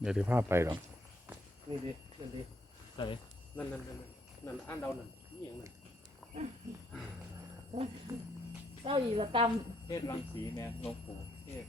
เดี๋ยวที่ภาพไปหรอกนี่ดินั่นดิใส่นั่นนั่นนั่นนั่นอ่านเดานั่นนี่อย่างนั้นเจ้าอีกกรรมเทศรังสีแม่หลวงปู่เทศ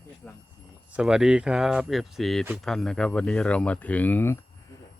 เทศรังสีสวัสดีครับ FC ทุกท่านนะครับ วันนี้เรามาถึง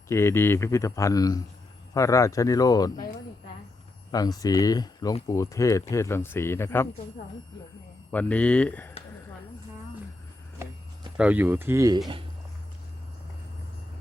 เจดีย์พิพิธภัณฑ์ พระราชนิโรธไปว่าดีตารังสีหลวงปู่เทศ เทศรังสีนะครับสงสารเกี่ยวแม่วันนี้ สงสารรองเท้า เราอยู่ที่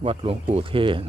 วัดหลวงปู่เทศ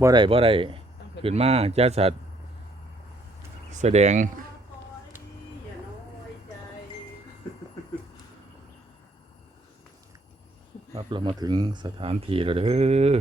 บ่ได้บ่ได้ขึ้นมาจ้าสัตว์แสดง ครับเรามาถึงสถานที่แล้วเด้อ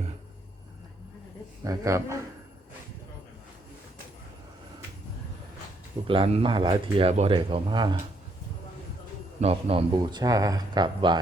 นะครับลูกหลานมาหลายเทียบ่ได้เขามา นอบน้อมบูชากราบไหว้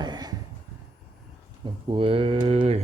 หลวงปู่เอ้ย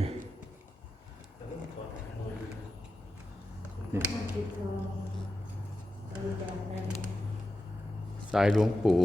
สายหลวงปู่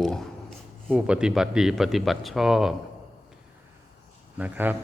ผู้ปฏิบัติดีปฏิบัติชอบนะครับ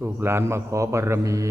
ลูกหลานมาขอบารมี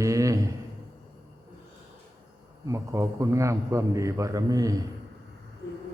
มาขอคุณงามความดีบารมี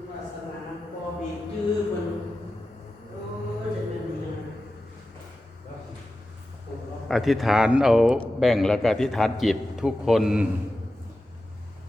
วาสนาพอบีบยื้อมันโอ้ยจะเป็นยังไงอธิษฐานเอาแบ่งแล้วก็อธิษฐานจิตทุกคน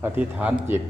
อธิษฐานจิต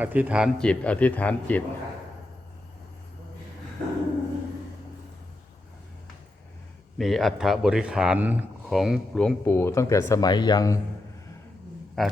อธิษฐานจิต อธิษฐานจิต นี่อัฐบริขารของหลวงปู่ตั้งแต่สมัยยังอา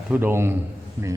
ทุดงนี่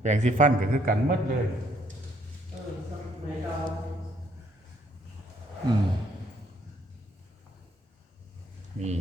แปลงสีฟันก็คือกันมดเลยอืมนี่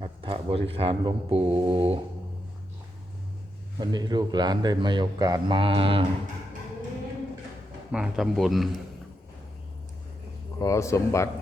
อัฐบริขารหลวงปู่วันนี้ลูกหลานได้มีโอกาสมา มาทำบุญ ขอสมบัติ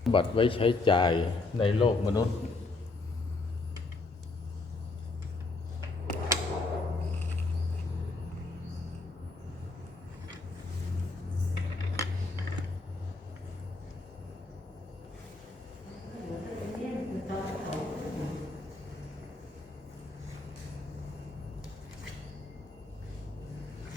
สมบัติไว้ใช้จ่ายในโลกมนุษย์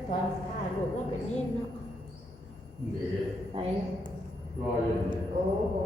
จะถอนผ้าลูกก็เป็นยิ่งเนาะเดี๋ยวไปรออยู่เนี่ยโอ้โห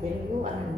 เห็นลูกอันนั้น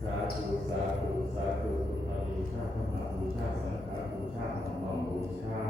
สาธุสาธุสาธุพุทธบูชาธรรมบูชาสังฆบูชาธรรมบูชา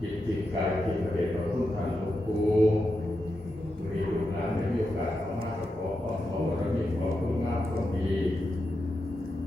จิตจิตกายจิตพระเดชพระคุณท่านหลวงปู่มีลูกหลานได้มีโอกาสเข้ามาขอขอขอบารมีขอคุณงามความดี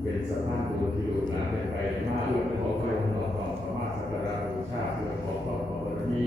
เป็น สะพานบุญที่ลูกหลานได้ไปมาเพื่อขอไปทำนองต่อสามารถสักการะบูชาเพื่อขอขอขอบารมี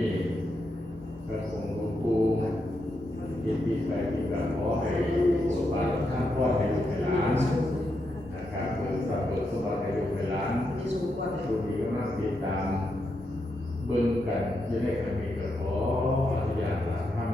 พระองค์หลวงปู่ยินดีไปที่กับขอให้สุภาพท่านพ่อให้ลูกให้หลานนะครับเปิดสัพเปิดสมบัติให้ลูกให้หลานที่สุดกว่าดูดีก็มากติดตาม เบิ่งกันอยังได้คำมีกับขออธิยาสาธรรม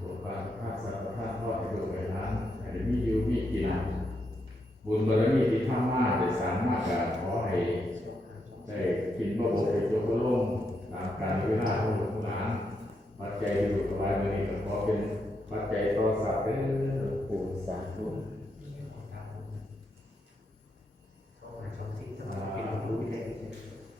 ปกปักภาคสัพพะพ่อให้ลูกให้หลานให้ได้มีอยู่มีกิน บุญบารมีที่ทำมมาได้สามารถจะขอให้ได้กินบะบกให้จบกระล่มตามการเวลาของหลูกหลานปัจจัยอยู่กับายมือนี้ก็ขอเป็นปัจจัยต่อสัตว์เด้อปู่สาธุ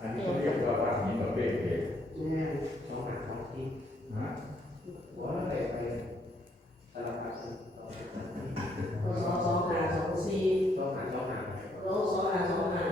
อันนี้เขาเรียกว่าวัดหินประเภทเหตุแม่นะพศสองห้าสองสี่สองสองห้าสองห้า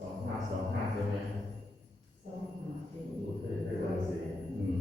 สองห้าสองห้าใช่ไหม สองหาสี่ พูดได้ได้วันสี่อืม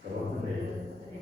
แต่ว่าท่านเอง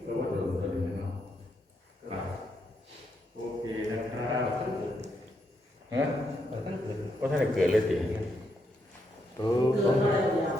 แต่ว่าจะลงกันยังเนาะครับโอเคนะครับฮะก็ท่านเกิดเลยติโอ้เกินอะไรเดียว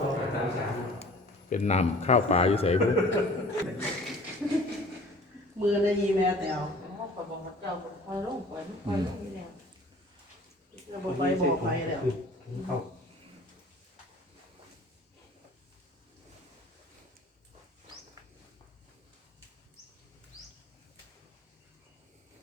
เป็นนำข้าวปลาอยู่ใส่พวกมือในยีแม่แต๋วเขาบอกว่าเจ้าคอยลงคอยลงคอยลงนี่แล้วจะบอกไปบอกไปแล้วเอา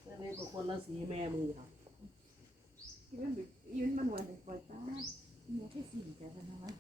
อันนี้ก็คนละสีแม่มือค่ะ ยืนยืนมันวันปล่อยตาเนี่ยแค่สิ่งแต่ละน้อย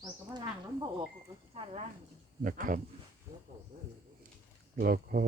ปล่อยก็มาล้างน้ำบ่ออกก็คือการล้างนะครับ แล้วก็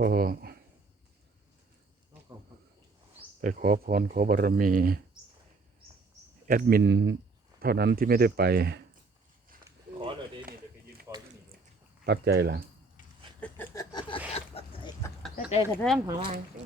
ไปขอพรขอบารมี แอดมิน เท่านั้นที่ไม่ได้ไปขอเลยเดี๋ยวนี้เดี๋ยวไปยืนขอที่นี่เลยปัดใจล่ะแต่ใจกระเริ่มของเราเรื่องก่อน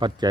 ปัดใจ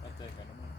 เข้าใจกันนะมั้ง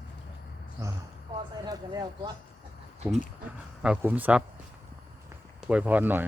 อ่าพอใส่เท่ากันแล้วก็คุ้มเอาคุ้มทรัพย์อวยพรหน่อย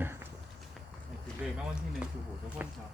ถึงเลยแม้วันที่หนึ่งคือโหทุกคนครับ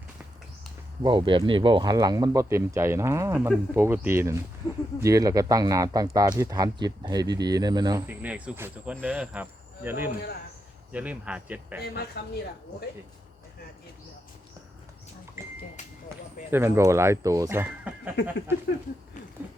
เว้าแบบนี้เว้าหันหลังมันบ่เต็มใจนะ มันปกตินั่นยืนแล้วก็ตั้งหน้าตั้งตาที่ฐานจิตให้ดีๆได้ไหมเนาะถึงเลขสุขุทุกคนเด้อครับ อย่าลืม อย่าลืมหาเจ็ดแปดเอ้มาคำนี้ล่ะโอ้ยไปหาเจ็ด แล้วบอกว่าแปดใช่มันเว้าหลายโตซะ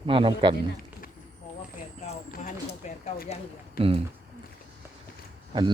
มาน้ำกัน บอกว่าแปดเก้ามาหันเขาแปดเก้าย่างเดียวอืม อัน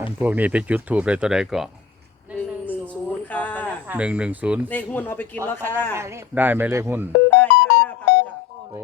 อันพวกนี้ไปจุดถูกเลยตัวใดก็หนึ่งหนึ่งศูนย์ค่ะหนึ่งหนึ่งศูนย์เลขหุ้นเอาไปกินแล้วค่ะได้ไหมเลขหุ้น ได้ค่ะห้าพันค่ะโอ้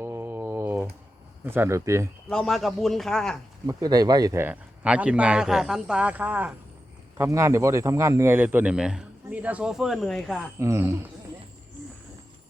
สั่นเดยวตีเรามากับบุญค่ะมันคือได้ไวแท้หากินง่ายทัปลแท้ค่ะทันปลาค่ะทำงานเดี๋ยวบ่ได้ทำงานเหนื่อยเลยตัวนี้ไหมมีแต่โซเฟอร์เหนื่อยค่ะ อืม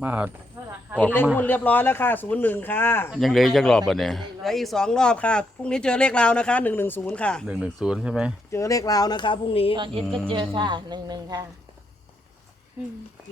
มาอกิอกนเลขมาหุ้นเรียบร้อยแล้วค่ะศูนย์หนึ่งค่ะ ยังเหลยจักรอบบ่เนี่ยเหลืออีกสองรอบค่ะ พรุ่งนี้เจอเลขราวนะคะหนึ่งหนึ่งศูนย์ค่ะ หนึ่งหนึ่งศูนย์ใช่ไหมเจอเลขราวนะคะพรุ่งนี้ ตอนเย็นก็เจอค่ะหนึ่งหนึ่งค่ะ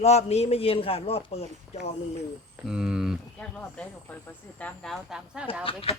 รอบนี้ไม่เย็นค่ะ รอบเปิดจะออกหนึ่งหนึ่งอืมยากรอบได้หนูคอยไปซื้อตามดาวตามเส้าดาวไปก็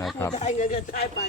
นะครับได้เงินก็ได้ไป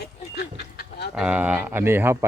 อ่าอันนี้เข้าไป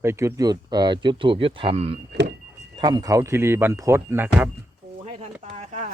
ไปจุดหยุดเอ่อจุดถูกยุดธรรมถ้ำเขาคิรีบรรพตนะครับ ปูให้ทันตาค่ะ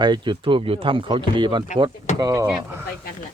ไปจุดทูบอยู่ถ้ำเขาคิรีบรรพตก็แยกออกไปกันแหละ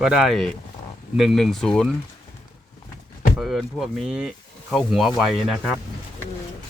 ก็ได้หนึ่งหนึ่งศูนย์เผอิญพวกนี้เข้าหัวไวนะครับ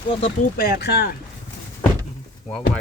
พวกตะปูแปดค่ะ หัวไว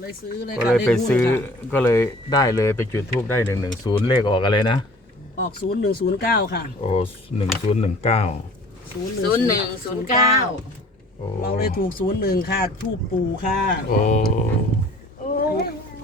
เลยซื้อเลยก็ค่ะเลยไปขหุ้นซื้อค่ะก็เลยได้เลยไปจุดทูบได้หนึ่งหนึ่งศูนย์เลขออกอะไรนะ ออกศูนย์หนึ่งศูนย์เก้าค่ะ โอ้หนึ่งศูนย์หนึ่งเก้าศูนย์ศูนย์หนึ่งศูนย์เก้าโอ้ เราเลยถูกศูนย์หนึ่งค่ะทูบปูค่ะโอ้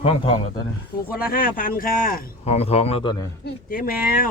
ห้องทองแล้วตัวนี้ถูกคนละห้าพันค่ะ ห้องท้องแล้วตัวนี้เจ๊แมว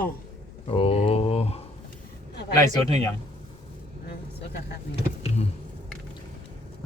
โอ้ไล่สดถึงยังสดค่ะ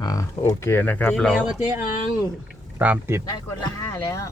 อ่าโอเคนะครับ เจ๊เราแมวกับเจ๊อังตามติดได้คนละห้าแล้ว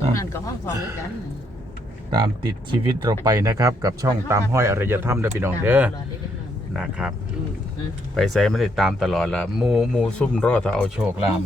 ตรงนั้นก็ห้องสองด้วยกันตามติดชีวิตเราไปนะครับ กับช่องตามห้อยอารยธรรมเด้อพี่น้องเด้อ นะครับ ไปใส่ไม่ได้ตามตลอดละหมูหมูซุ่มรอดถ้าเอาโชคลาม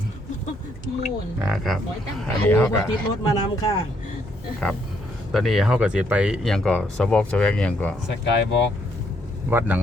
มูนนะครับน้อยตั้งอันโอ้นี้เขาก็ก็ติดรถมานำค่ะ ครับ ตอนนี้เขาก็สิไปอิหยังก็สวอกสแวกอิหยังก็สกายบอกวัดหนัง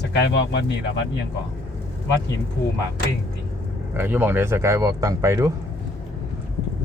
สกายบอกวัดนี้ละวัดเอียงก่อนวัดหินภูหมากเป้งติเอ่ออยู่หมองเดสกายวอกตั้งไปดู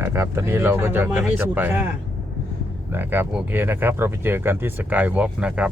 นะครับ ตอนนี้เราก็จะมากำลัให้งจะสุดไปค่ะนะครับ โอเคนะครับ เราไปเจอกันที่สกายวอล์กนะครับ